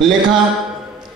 লেখা,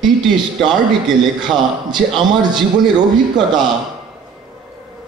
ইটি স্টার্ডিকে লেখা, যে আমার জীবনের অভিজ্ঞতা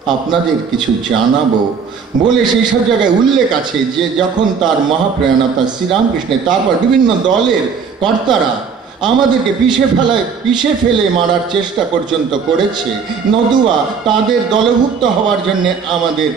আপনাদের কিছু জানাব। বলে সেই সব জায়গায় উল্লেখ আছে যে যখন তার মহাপ্রয়াণতা শ্রীরামকৃষ্ণের, তারপর বিভিন্ন দলের কর্তারা আমাদেরকে পিষে ফেলায়, পিষে ফেলে মারার চেষ্টা পর্যন্ত করেছে। নদুয়া তাদের দলভুক্ত হওয়ার জন্য আমাদের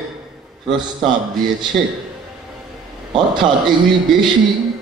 প্রস্তাব দিয়েছে। অর্থাৎ এগুলি বেশি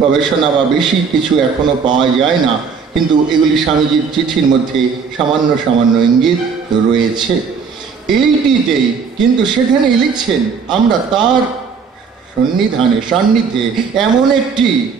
গবেষণা বা বেশি কিছু এখনও পাওয়া যায় না। কিন্তু এগুলি স্বামীজির চিঠির মধ্যে সামান্য সামান্য ইঙ্গিত রয়েছে। এইটিতেই কিন্তু সেখানেই লিখছেন, আমরা তার সন্নিধানে, সান্নিধ্যে এমন একটি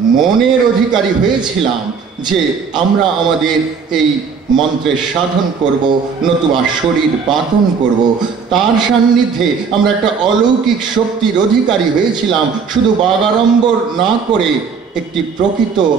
মনের অধিকারী হয়েছিলাম যে আমরা আমাদের এই মন্ত্রের সাধন করব, নতুবা শরীর পাতন করব। তার সান্নিধ্যে আমরা একটা অলৌকিক শক্তির অধিকারী হয়েছিলাম, শুধু বাগাড়ম্বর না করে একটি প্রকৃত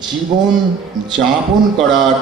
জীবন যাপন করার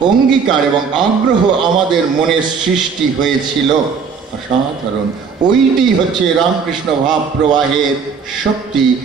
অঙ্গীকার এবং আগ্রহ আমাদের মনে সৃষ্টি হয়েছিল। অসাধারণ। ওইটি হচ্ছে রামকৃষ্ণ ভাব প্রবাহের শক্তি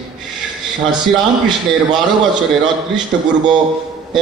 শ্রীরামকৃষ্ণের বারো বছরের অদৃষ্টপূর্ব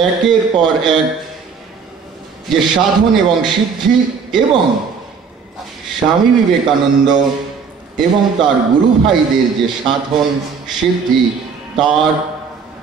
একের পর এক যে সাধন এবং সিদ্ধি এবং স্বামী বিবেকানন্দ এবং তার গুরু ভাইদের যে সাধন, সিদ্ধি, তার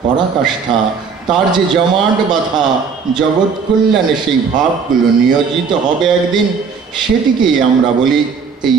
পরাকাষ্ঠা, তার যে জমাট বাঁধা জগৎ কল্যাণে সেই ভাবগুলো নিয়োজিত হবে একদিন সেটিকেই আমরা বলি এই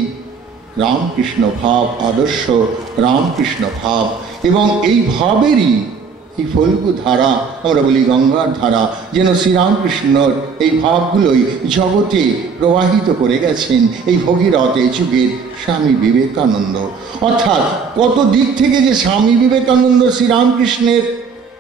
রামকৃষ্ণ ভাব, আদর্শ রামকৃষ্ণ ভাব। এবং এই ভাবেরই এই ফল্গু ধারা, আমরা বলি গঙ্গার ধারা, যেন শ্রীরামকৃষ্ণর এই ভাবগুলোই জগতে প্রবাহিত করে গেছেন এই ভগীরথ, এই যুগের স্বামী বিবেকানন্দ। অর্থাৎ কত দিক থেকে যে স্বামী বিবেকানন্দ শ্রীরামকৃষ্ণের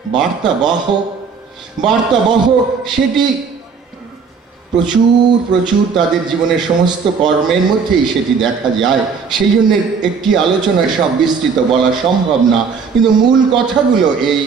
বার্তাবহ বার্তাবহ, সেটি প্রচুর প্রচুর তাদের জীবনের সমস্ত কর্মের মধ্যেই সেটি দেখা যায়। সেই জন্য একটি আলোচনায় সব বিস্তৃত বলা সম্ভব না। কিন্তু মূল কথাগুলো এই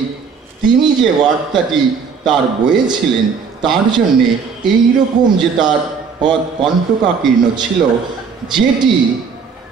তিনি যে বার্তাটি তার বয়েছিলেন তার জন্যে এইরকম যে তার পথ কণ্টকাকীর্ণ ছিল, যেটি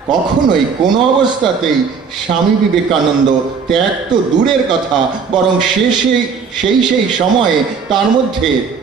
কখনোই কোনো অবস্থাতেই স্বামী বিবেকানন্দ ত্যাগ তো দূরের কথা, বরং শেষে সেই সেই সময়ে তার মধ্যে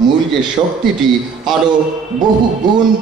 মূল যে শক্তিটি আরও বহু গুণ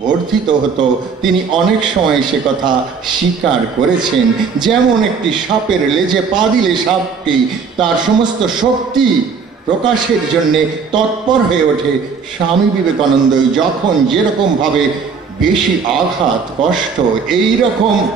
বর্ধিত হতো। তিনি অনেক সময় সে কথা স্বীকার করেছেন। যেমন একটি সাপের লেজে পা দিলে সাপটি তার সমস্ত শক্তি প্রকাশের জন্যে তৎপর হয়ে ওঠে। স্বামী বিবেকানন্দ যখন যেরকমভাবে বেশি আঘাত কষ্ট এই রকম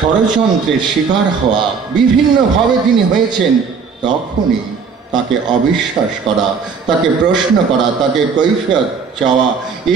ষড়যন্ত্রের শিকার হওয়া, বিভিন্নভাবে তিনি হয়েছেন, তখনই তাকে অবিশ্বাস করা, তাকে প্রশ্ন করা, তাকে কৈফিয়ত চাওয়া,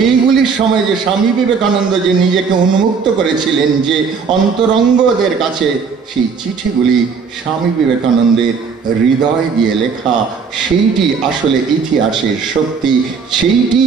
এইগুলির সময় যে স্বামী বিবেকানন্দ যে নিজেকে উন্মুক্ত করেছিলেন যে অন্তরঙ্গদের কাছে, সেই চিঠিগুলি স্বামী বিবেকানন্দের হৃদয় দিয়ে লেখা, সেইটি আসলে ইতিহাসের শক্তি, সেইটি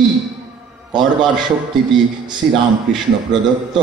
করবার শক্তিটি শ্রীরামকৃষ্ণ প্রদত্ত।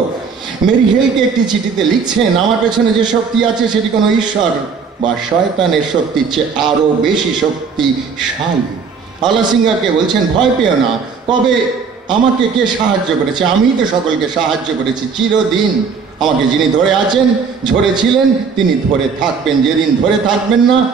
মেরি হেলকে একটি চিঠিতে লিখছেন, আমার পেছনে যে শক্তি আছে, সেটি কোনো ঈশ্বর বা শয়তানের শক্তির চেয়ে আরও বেশি শক্তিশালী। আল্লাহ সিংহাকে বলছেন, ভয় পেও না। কবে আমাকে কে সাহায্য করেছে? আমিই তো সকলকে সাহায্য করেছি। চিরদিন আমাকে যিনি ধরে আছেন ঝরেছিলেন তিনি ধরে থাকবেন। যেদিন ধরে থাকবেন না,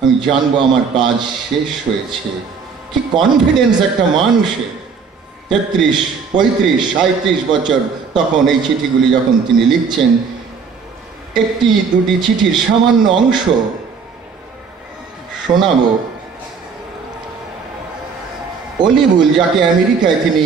আমি জানব আমার কাজ শেষ হয়েছে। কি কনফিডেন্স একটা মানুষের। তেত্রিশ, পঁয়ত্রিশ সাঁত্রিশ বছর, তখন এই চিঠিগুলি যখন তিনি লিখছেন একটি দুটি চিঠির সামান্য অংশ শোনাবো। অলিবুল, যাকে আমেরিকায় তিনি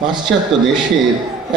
পাশ্চাত্য দেশের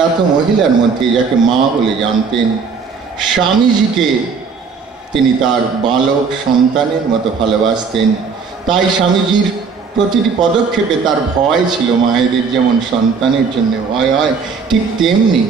এত মহিলার মধ্যে যাকে মা বলে জানতেন, স্বামীজিকে তিনি তার বালক সন্তানের মতো ভালোবাসতেন। তাই স্বামীজির প্রতিটি পদক্ষেপে তার ভয় ছিল মায়েদের যেমন সন্তানের জন্য ভয় হয়, ঠিক তেমনি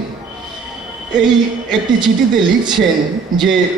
এই একটি চিঠিতে লিখছেন যে,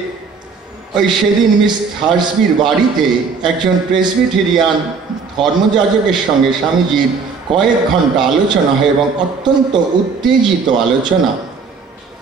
ওই সেদিন মিস থার্সবির বাড়িতে একজন প্রেসবিটেরিয়ান ধর্মযাজকের সঙ্গে স্বামীজির কয়েক ঘণ্টা আলোচনা হয় এবং অত্যন্ত উত্তেজিত আলোচনা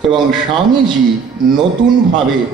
এবং স্বামীজি নতুনভাবে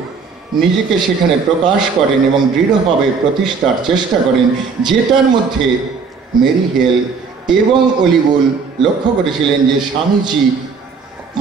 নিজেকে সেখানে প্রকাশ করেন এবং দৃঢ়ভাবে প্রতিষ্ঠার চেষ্টা করেন, যেটার মধ্যে মেরি হেল এবং অলিবুল লক্ষ্য করেছিলেন যে স্বামীজি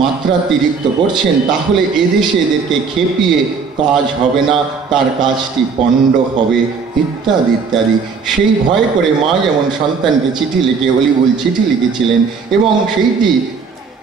মাত্রাতিরিক্ত করছেন, তাহলে এদেশে এদেরকে খেপিয়ে কাজ হবে না, তার কাজটি পণ্ড হবে, ইত্যাদি ইত্যাদি। সেই ভয় করে মা যেমন সন্তানকে চিঠি লিখে অলিবুল চিঠি লিখেছিলেন, এবং সেইটি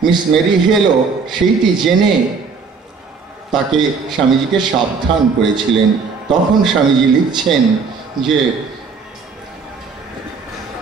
মিস মেরি হেলও সেইটি জেনে তাকে স্বামীজিকে সাবধান করেছিলেন। তখন স্বামীজি লিখছেন যে,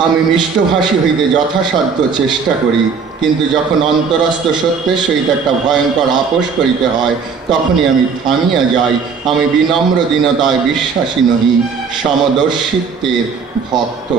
আমি মিষ্টভাষী হইতে যথাসাধ্য চেষ্টা করি কিন্তু যখন অন্তরস্থ সত্যের সহিত একটা ভয়ঙ্কর আপোষ করিতে হয়, তখনই আমি থামিয়া যাই, আমি বিনম্র দীনতায় বিশ্বাসী নহি, সমদর্শিত্বের ভক্ত।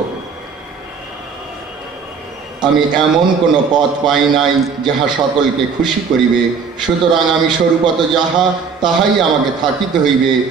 আমি এমন কোনো পথ পাই নাই যাহা সকলকে খুশি করিবে, সুতরাং আমি স্বরূপত যাহা, তাহাই আমাকে থাকিতে হইবে,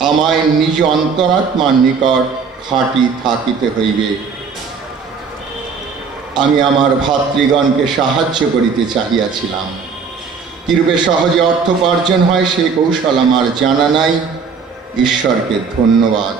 আমায় নিজ অন্তরাত্মার নিকট খাটি থাকিতে হইবে। আমি আমার ভাতৃগণকে সাহায্য করিতে চাহিয়াছিলাম। কিরূপে সহজে অর্থোপার্জন হয় সে কৌশল আমার জানা নাই। ঈশ্বরকে ধন্যবাদ।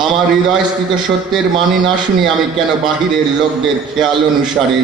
আমার হৃদয়স্থিত সত্যের মানি না শুনি আমি কেন বাহিরের লোকদের খেয়াল অনুসারে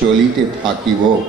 চলিতে থাকিব?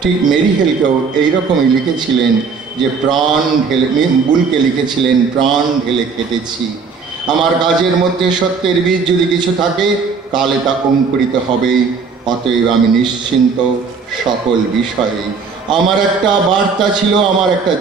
ঠিক মেরিহেলকেও এইরকমই লিখেছিলেন যে প্রাণ ঢেলে, বুলকে লিখেছিলেন, প্রাণ ঢেলে কেটেছি আমার কাজের মধ্যে সত্যের বীজ যদি কিছু থাকে কালে তা অঙ্কুরিত হবেই, অতএব আমি নিশ্চিন্ত সকল বিষয়ে আমার একটা বার্তা ছিল, আমার একটা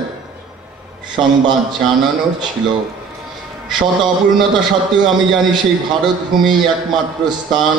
সংবাদ জানানোর ছিল। শত অপূর্ণতা সত্ত্বেও আমি জানি সেই ভারতভূমি একমাত্র স্থান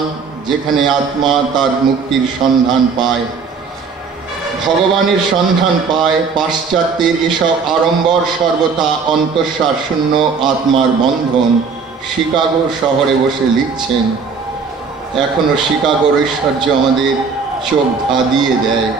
যেখানে আত্মা তার মুক্তির সন্ধান পায়, ভগবানের সন্ধান পায়। পাশ্চাত্যের এসব আড়ম্বর সর্বতা অন্তঃসার শূন্য আত্মার বন্ধন শিকাগো শহরে বসে লিখছেন। এখনও শিকাগোর ঐশ্বর্য আমাদের চোখ ধাঁধিয়ে দেয়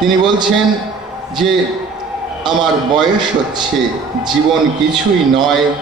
তিনি বলছেন যে, আমার বয়স হচ্ছে, জীবন কিছুই নয়।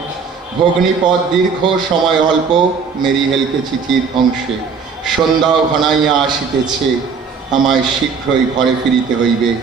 ভগ্নিপথ দীর্ঘ সময় অল্প মেরিহেলকে চিঠির অংশে। সন্ধ্যাও ঘনাইয়া আসিতেছে, আমায় শীঘ্রই ঘরে ফিরিতে হইবে।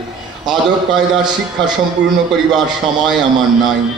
আদব কায়দার শিক্ষা সম্পূর্ণ করিবার সময় আমার নাই।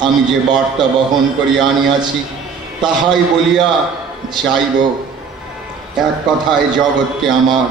আমি যে বার্তা বহন করিয়া আনিয়াছি, তাহাই বলিয়া যাইব। এক কথায় জগৎকে আমার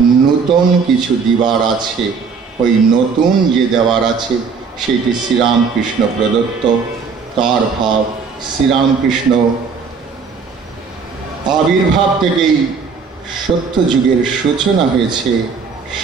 নতুন কিছু দিবার আছে। ওই নতুন যে দেওয়ার আছে, সেটি শ্রীরামকৃষ্ণ প্রদত্ত। তার ভাব শ্রীরামকৃষ্ণ। আবির্ভাব থেকেই সত্য যুগের সূচনা হয়েছে।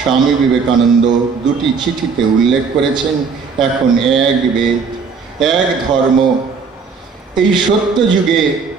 স্বামী বিবেকানন্দ দুটি চিঠিতে উল্লেখ করেছেন, এখন এক বেদ, এক ধর্ম। এই সত্য যুগে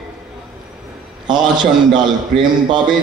আচণ্ডাল প্রেম পাবে,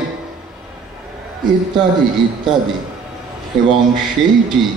ইত্যাদি ইত্যাদি। এবং সেইটি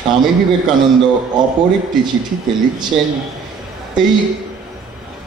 স্বামী বিবেকানন্দ অপর একটি চিঠিতে লিখছেন, এই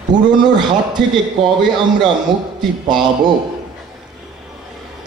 পুরনোর হাত থেকে কবে আমরা মুক্তি পাব?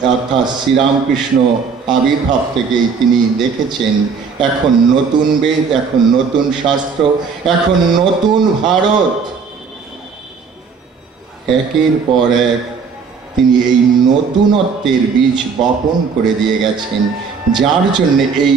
অর্থাৎ শ্রীরামকৃষ্ণ আবির্ভাব থেকেই তিনি দেখেছেন, এখন নতুন বেদ, এখন নতুন শাস্ত্র, এখন নতুন ভারত। একের পর এক তিনি এই নতুনত্বের বীজ বপন করে দিয়ে গেছেন, যার জন্যে এই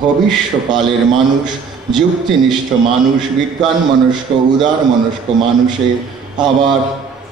ভবিষ্যকালের মানুষ, যুক্তিনিষ্ঠ মানুষ, বিজ্ঞান মনস্ক, উদার মনস্ক মানুষের আবার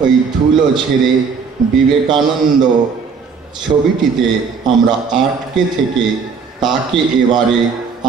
ওই ধুলো ছেড়ে বিবেকানন্দ ছবিটিতে আমরা আটকে থেকে তাকে এবারে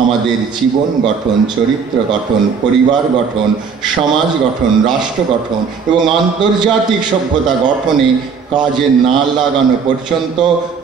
আমাদের জীবন গঠন, চরিত্র গঠন, পরিবার গঠন, সমাজ গঠন, রাষ্ট্র গঠন এবং আন্তর্জাতিক সভ্যতা গঠনে কাজে না লাগানো পর্যন্ত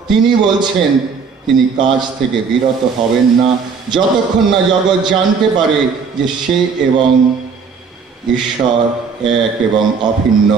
তিনি বলছেন, তিনি কাজ থেকে বিরত হবেন না। যতক্ষণ না জগৎ জানতে পারে যে সে এবং ঈশ্বর এক এবং অভিন্ন।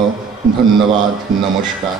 ধন্যবাদ, নমস্কার।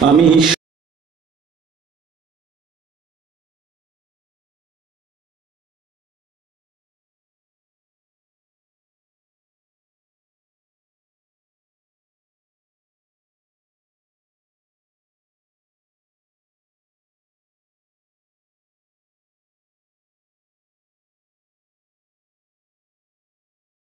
আমি